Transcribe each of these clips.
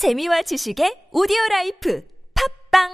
재미와 지식의 오디오 라이프 팟빵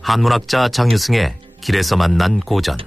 한문학자 장유승의 길에서 만난 고전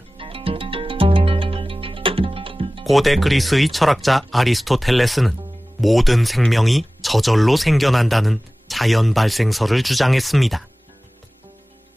고대 그리스의 철학자 아리스토텔레스는 모든 생명이 저절로 생겨난다는 자연 발생설을 주장했습니다.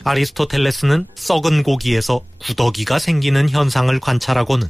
아리스토텔레스는 썩은 고기에서 구더기가 생기는 현상을 관찰하고는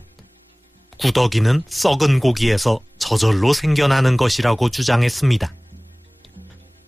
구더기는 썩은 고기에서 저절로 생겨나는 것이라고 주장했습니다.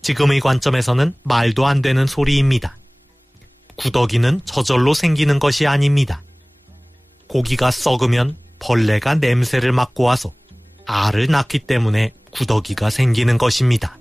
지금의 관점에서는 말도 안 되는 소리입니다. 구더기는 저절로 생기는 것이 아닙니다. 고기가 썩으면 벌레가 냄새를 맡고 와서 알을 낳기 때문에 구더기가 생기는 것입니다.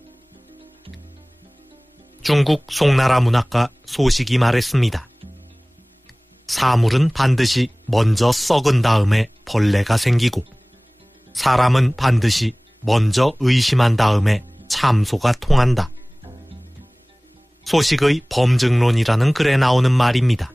중국 송나라 문학가 소식이 말했습니다. 사물은 반드시 먼저 썩은 다음에 벌레가 생기고 사람은 반드시 먼저 의심한 다음에 참소가 통한다. 소식의 범증론이라는 글에 나오는 말입니다.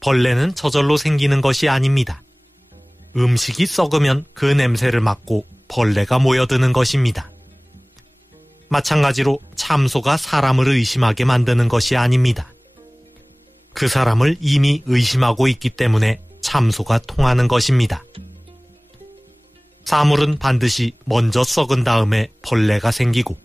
벌레는 저절로 생기는 것이 아닙니다. 음식이 썩으면 그 냄새를 맡고 벌레가 모여드는 것입니다. 마찬가지로 참소가 사람을 의심하게 만드는 것이 아닙니다. 그 사람을 이미 의심하고 있기 때문에 참소가 통하는 것입니다. 사물은 반드시 먼저 썩은 다음에 벌레가 생기고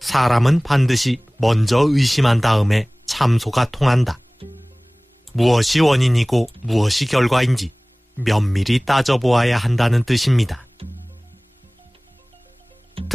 사람은 반드시 먼저 의심한 다음에 참소가 통한다. 무엇이 원인이고 무엇이 결과인지 면밀히 따져보아야 한다는 뜻입니다.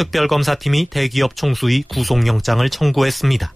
특별검사팀이 대기업 총수의 구속영장을 청구했습니다.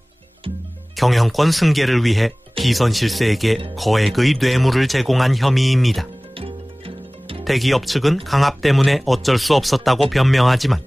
경영권 승계를 위해 비선실세에게 거액의 뇌물을 제공한 혐의입니다. 대기업 측은 강압 때문에 어쩔 수 없었다고 변명하지만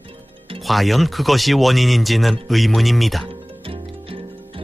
과연 그것이 원인인지는 의문입니다.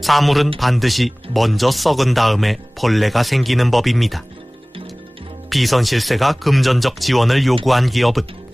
사물은 반드시 먼저 썩은 다음에 벌레가 생기는 법입니다. 비선실세가 금전적 지원을 요구한 기업은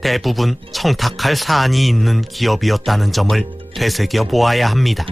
대부분 청탁할 사안이 있는 기업이었다는 점을 되새겨 보아야 합니다.